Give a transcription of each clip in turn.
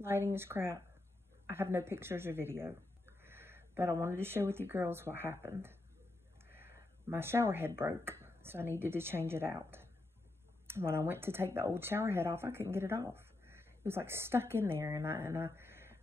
Lighting is crap. I have no pictures or video. But I wanted to share with you girls what happened. My shower head broke, so I needed to change it out. When I went to take the old shower head off, I couldn't get it off. It was like stuck in there, and I, and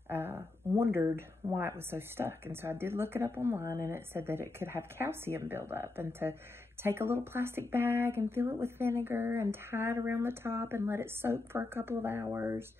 I uh, wondered why it was so stuck. And so I did look it up online, and it said that it could have calcium buildup, and to take a little plastic bag and fill it with vinegar and tie it around the top and let it soak for a couple of hours.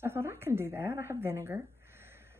So I thought I can do that. I have vinegar.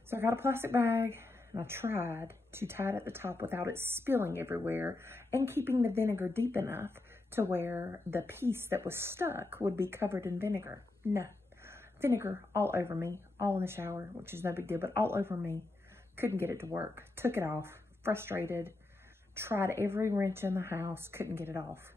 So I got a plastic bag and I tried to tie it at the top without it spilling everywhere and keeping the vinegar deep enough to where the piece that was stuck would be covered in vinegar. No, vinegar all over me, all in the shower, which is no big deal, but all over me. Couldn't get it to work. Took it off, frustrated, tried every wrench in the house, couldn't get it off.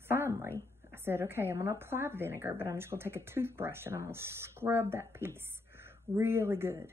Finally, I said, okay, I'm gonna apply vinegar, but I'm just gonna take a toothbrush and I'm gonna scrub that piece really good.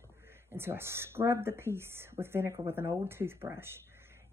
And so I scrubbed the piece with vinegar with an old toothbrush.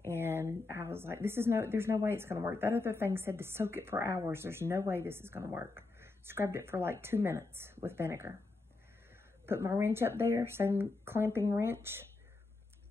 And I was like, this is no, there's no way it's gonna work. That other thing said to soak it for hours. There's no way this is gonna work. Scrubbed it for like two minutes with vinegar. Put my wrench up there, same clamping wrench.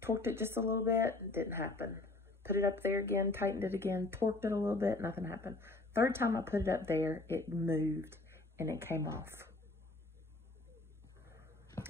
Torqued it just a little bit, didn't happen. Put it up there again, tightened it again, torqued it a little bit, nothing happened. Third time I put it up there, it moved and it came off.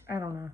I don't know.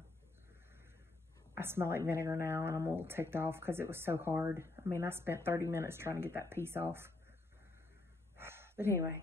I smell like vinegar now and I'm a little ticked off because it was so hard. I mean, I spent 30 minutes trying to get that piece off. But anyway,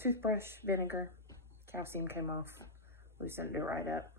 toothbrush, vinegar, calcium came off, loosened it right up.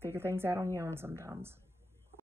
Figure things out on your own sometimes.